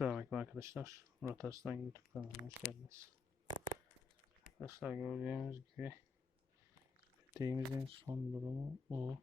Selamünaleyküm arkadaşlar. Murat Arslan YouTube kanalına hoş geldiniz. Arkadaşlar gördüğünüz gibi peteğimizin son durumu bu.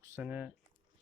Bu sene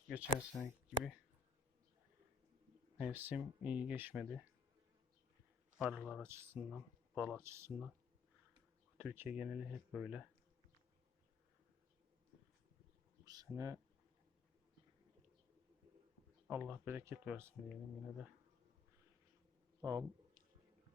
geçen sene gibi mevsim iyi geçmedi. Arılar açısından, bal açısından. Türkiye geneli hep böyle. Bu sene Allah bereket versin diyelim yine de. Al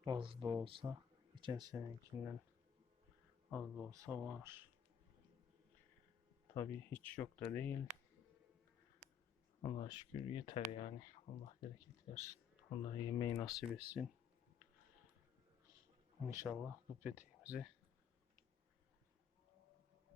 az da olsa geçen senekinden az da olsa var. Tabii hiç yok da değil. Allah'a şükür yeter yani. Allah bereket versin. Allah yemeği nasip etsin. İnşallah bu petiğimizi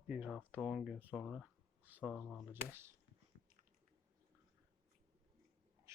bir hafta on gün sonra sağıma alacağız.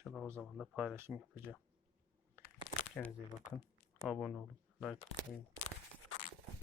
İnşallah o zaman da paylaşım yapacağım. Kendinize iyi bakın. Abone olup like atmayı.